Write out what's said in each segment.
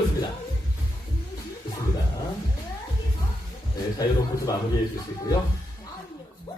그렇습니다. 좋습니다. 네, 포즈 마무리해 주시고요.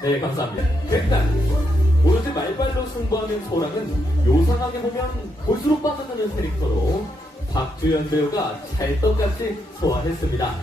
네, 감사합니다. 일단, 오로지 말발로 승부하는 소랑은 요상하게 보면 볼수록 빠져드는 캐릭터로 박주연 배우가 찰떡같이 소화했습니다.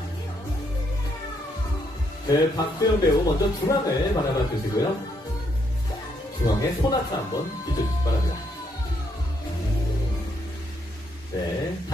네, 박주연 배우 먼저 중앙을 바라봐 주시고요. 중앙에 소나트 한번 비춰주시기 바랍니다.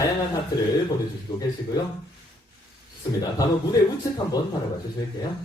다양한 하트를 보내주시고 계시고요. 좋습니다. 다음은 무대 우측 한번 바라봐 주실게요.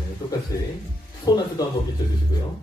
네, 똑같이 소나트도 한번 비춰주시고요.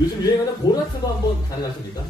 요즘 유행하는 보라트도 한번 가능하십니까?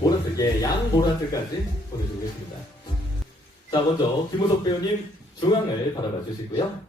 보라트, 예, 양 보라트까지 보내주고 계십니다. 자, 먼저 김우석 배우님 중앙을 바라봐 주시고요.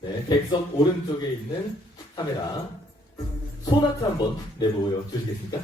네, 객석 오른쪽에 있는 카메라 소나트 한번 내보여 주시겠습니까?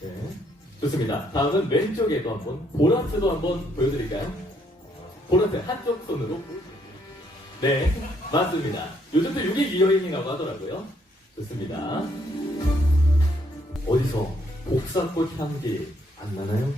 네, 좋습니다. 다음은 왼쪽에도 한번 보라트도 한번 보여드릴까요? 보라트 한쪽 손으로 네, 맞습니다. 요즘도 이게 유행이라고 하더라고요. 좋습니다. 어디서 복사꽃 향기 안 나나요?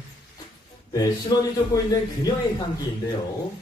네, 신원이 쫓고 있는 그녀의 향기인데요.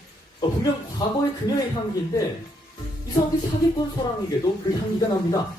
어, 분명 과거의 그녀의 향기인데 이상하게 사기꾼 소랑에게도 그 향기가 납니다.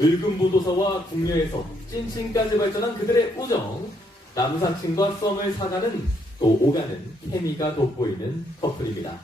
을금부도서와 궁녀에서 찐친까지 발전한 그들의 우정, 남사친과 썸을 사가는 또 오가는 케미가 돋보이는 커플입니다.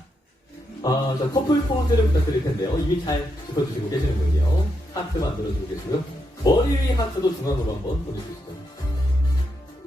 아, 자, 커플 포즈를 부탁드릴 텐데요. 이미 잘 짚어주시고 계시는군요. 하트 만들어주고 계시고요. 머리 위 하트도 중앙으로 한번 보내주시죠.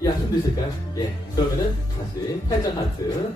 야, 힘드실까요? 예. 그러면은 다시 팔짱 하트.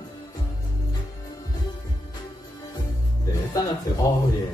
네, 쌍하트. 어, 예.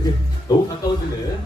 이게 너무 가까워지는.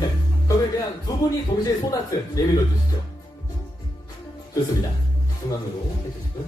네. 그러면 그냥 두 분이 동시에 손하트 내밀어 주시죠. 좋습니다. 중앙으로 해주시고요.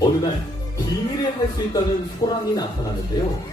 어느 날 비밀을 할 수 있다는 소랑이 나타나는데요.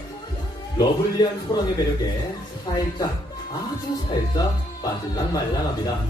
러블리한 소랑의 매력에 살짝, 아주 살짝 빠질랑 말랑합니다.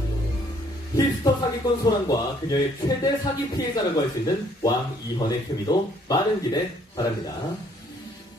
힙스터 사기꾼 소랑과 그녀의 최대 사기 피해자라고 할 수 있는 왕이헌의 케미도 많은 기대 바랍니다.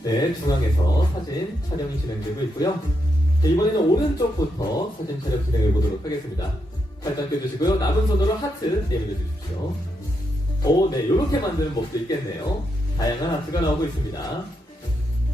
네, 중앙에서 사진 촬영이 진행되고 있고요. 네, 이번에는 오른쪽부터 사진 촬영 진행해 보도록 하겠습니다. 살짝 껴주시고요. 남은 손으로 하트 내밀어 주십시오. 오, 네, 이렇게 만드는 법도 있겠네요. 다양한 하트가 나오고 있습니다.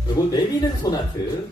그리고 내미는 손 하트.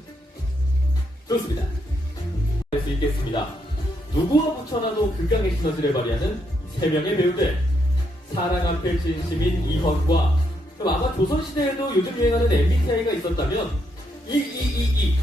좋습니다. 할 수 있겠습니다. 누구와 붙여놔도 극강의 시너지를 발휘하는 세 명의 배우들. 사랑 앞에 진심인 이헌과 그럼 아마 조선시대에도 요즘 유행하는 MBTI가 있었다면 이, 이, 이, 이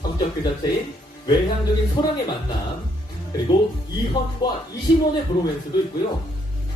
성격 그 자체인 외향적인 소랑의 만남 그리고 이헌과 이신원의 브로맨스도 있고요.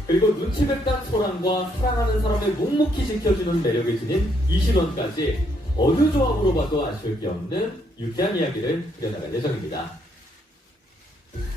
그리고 눈치 백단 소랑과 사랑하는 사람을 묵묵히 지켜주는 매력을 지닌 이신원까지 어느 조합으로 봐도 아쉬울 게 없는 유쾌한 이야기를 그려나갈 예정입니다.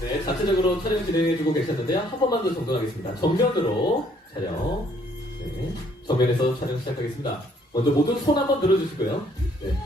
네, 자체적으로 촬영 진행해주고 계셨는데요. 한 번만 더 정돈하겠습니다. 정면으로 촬영. 네, 정면에서 촬영 시작하겠습니다. 먼저 모두 손 한번 들어주시고요. 네.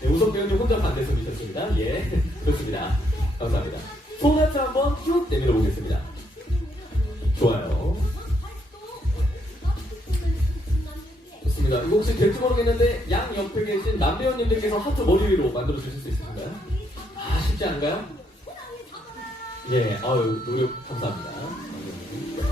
네, 우석 배우님 혼자 반대 손이셨습니다. 예, 좋습니다. 감사합니다. 손 하트 한번 쭉 내밀어 보겠습니다. 좋아요. 좋습니다. 이거 혹시 될지 모르겠는데 양 옆에 계신 남배우님들께서 하트 머리 위로 만들어 주실 수 있으신가요? 아 쉽지 않은가요? 예, 아유, 노력 감사합니다.